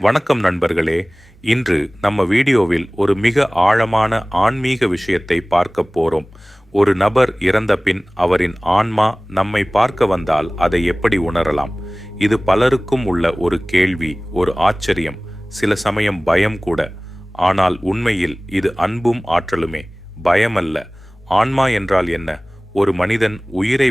வணக்கம் நண்பர்களே. இன்று நம்ம வீடியோவில் ஒரு மிக ஆழமான ஆன்மீக விஷயத்தை பார்க்க போறோம். ஒரு நபர் இறந்த பின் அவரின் ஆன்மா நம்மை பார்க்க வந்தால் அதை எப்படி உணரலாம்? இது பலருக்கும் உள்ள ஒரு கேள்வி ஒரு ஆச்சரியம் சில சமயம் பயம் கூட. ஆனால் உண்மையில் இது அன்பும் ஆற்றலுமே. பயமல்ல. ஆன்மா என்றால் என்ன? ஒரு மனிதன் உயிரை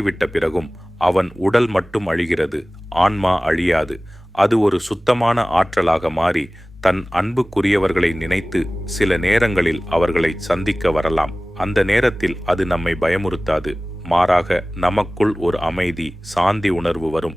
விட்ட பிறகும் அவன் உடல் மட்டும் அழிகிறது ஆன்மா அழியாது. அது ஒரு சுத்தமான ஆற்றலாக மாறி தன் அன்புக்குரியவர்களை நினைத்து சில நேரங்களில் அவர்களை சந்திக்க வரலாம். அந்த நேரத்தில் அது நம்மை பயமுறுத்தாது. மாறாக நமக்குள் ஒரு அமைதி சாந்தி உணர்வு வரும்.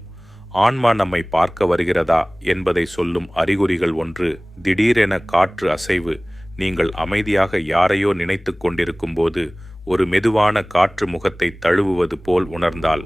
ஆன்மா நம்மை பார்க்க வருகிறதா என்பதை சொல்லும் அறிகுறிகள் ஒன்று திடீரென காற்று அசைவு. நீங்கள் அமைதியாக யாரையோ நினைத்து கொண்டிருக்கும்போது ஒரு மெதுவான காற்று முகத்தை தழுவுவது போல் உணர்ந்தால்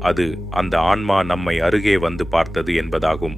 அது அந்த ஆன்மா நம்மை அருகே வந்து பார்த்தது என்பதாகும்.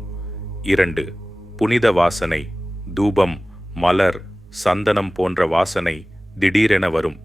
இரண்டு புனித வாசனை தூபம் மலர் சந்தனம் போன்ற வாசனை திடீரென வரும்.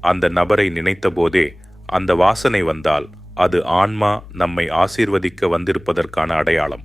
அந்த நபரை நினைத்தபோதே அந்த வாசனை வந்தால் அது ஆன்மா நம்மை ஆசீர்வதிக்க வந்திருப்பதற்கான அடையாளம்.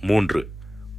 மூன்று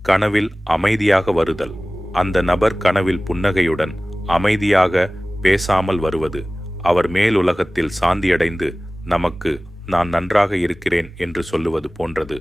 கனவில் அமைதியாக வருதல். அந்த நபர் கனவில் புன்னகையுடன் அமைதியாக பேசாமல் வருவது அவர் மேலுலகத்தில் சாந்தியடைந்து நமக்கு நான் நன்றாக இருக்கிறேன் என்று சொல்லுவது போன்றது.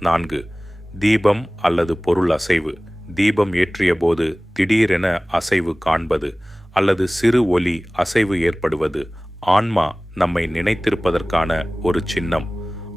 நான்கு தீபம் அல்லது பொருள் அசைவு. தீபம் ஏற்றிய போது திடீரென அசைவு காண்பது அல்லது சிறு ஒலி அசைவு ஏற்படுவது ஆன்மா நம்மை நினைத்திருப்பதற்கான ஒரு சின்னம்.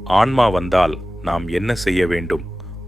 ஆன்மா வந்தால் நாம் என்ன செய்ய வேண்டும்?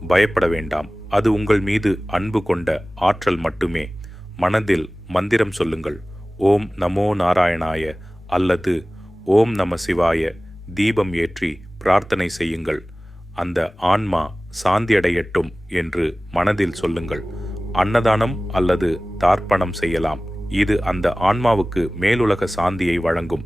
பயப்பட வேண்டாம். அது உங்கள் மீது அன்பு கொண்ட ஆற்றல் மட்டுமே. மனதில் மந்திரம் சொல்லுங்கள். ஓம் நமோ நாராயணாய அல்லது ஓம் நம சிவாய தீபம் ஏற்றி பிரார்த்தனை செய்யுங்கள். அந்த ஆன்மா சாந்தியடையட்டும் என்று மனதில் சொல்லுங்கள். அன்னதானம் அல்லது தார்ப்பணம் செய்யலாம். இது அந்த ஆன்மாவுக்கு மேலுலக சாந்தியை வழங்கும்.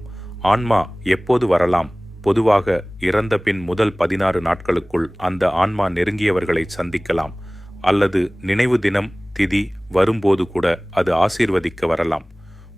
ஆன்மா எப்போது வரலாம்? பொதுவாக இறந்த பின் முதல் பதினாறு நாட்களுக்குள் அந்த ஆன்மா நெருங்கியவர்களை சந்திக்கலாம். அல்லது நினைவு தினம் திதி வரும்போது கூட அது ஆசீர்வதிக்க வரலாம்.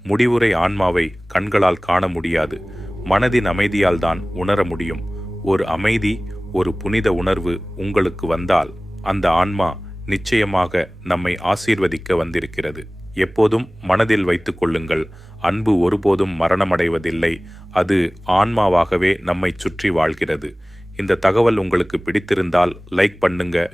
முடிவுரை ஆன்மாவை கண்களால் காண முடியாது. மனதின் அமைதியால் தான் உணர முடியும். ஒரு அமைதி ஒரு புனித உணர்வு உங்களுக்கு வந்தால் அந்த ஆன்மா நிச்சயமாக நம்மை ஆசீர்வதிக்க வந்திருக்கிறது. எப்போதும் மனதில் வைத்துக் கொள்ளுங்கள். அன்பு ஒருபோதும் மரணமடைவதில்லை. அது ஆன்மாவாகவே நம்மை சுற்றி வாழ்கிறது. இந்த தகவல் உங்களுக்கு பிடித்திருந்தால் லைக் பண்ணுங்க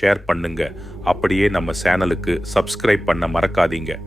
ஷேர் பண்ணுங்க. அப்படியே நம்ம சேனலுக்கு சப்ஸ்கிரைப் பண்ண மறக்காதீங்க.